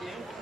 tiếng